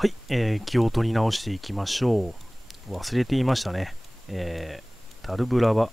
はい、えー、気を取り直していきましょう。忘れていましたね。えー、タルブラは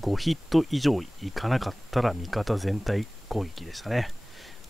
5ヒット以上いかなかったら味方全体攻撃でしたね。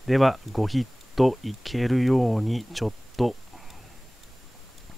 では、5ヒットいけるようにちょっと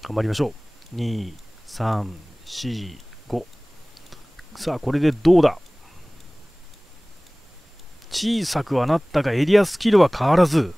頑張りましょう。2、3、4、5。さあ、これでどうだ？小さくはなったがエリアスキルは変わらず。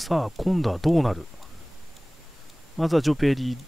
さあ、今度はどうなる？まずはジョペリー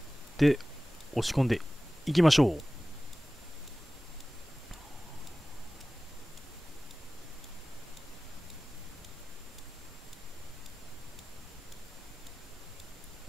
で押し込んでいきましょう。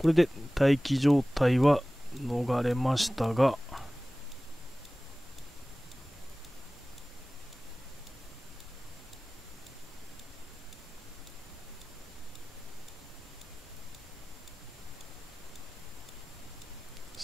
これで待機状態は逃れましたが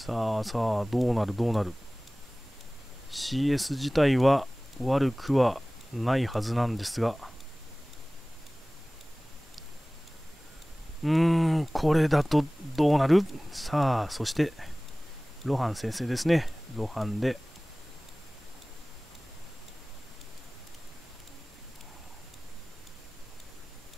さあさあどうなるどうなる。CS 自体は悪くはないはずなんですが。うーんこれだとどうなる？さあそしてロハン先生ですね。ロハンで。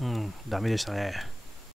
うんダメでしたね。